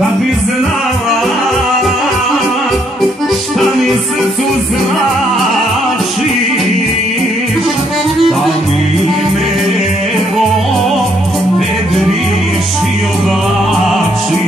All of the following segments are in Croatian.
da bi znala šta mi srcu značiš da mi nebo vedriš i oblačiš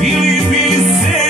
ili bi se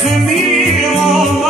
smilovala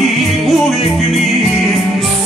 i uvijek mi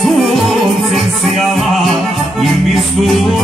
suncem sjala i mi suncem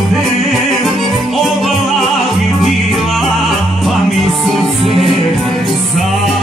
side.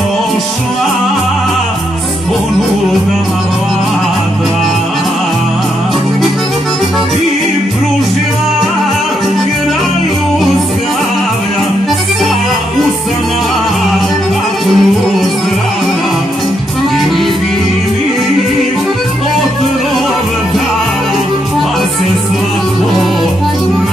Luna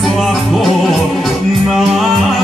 su amor.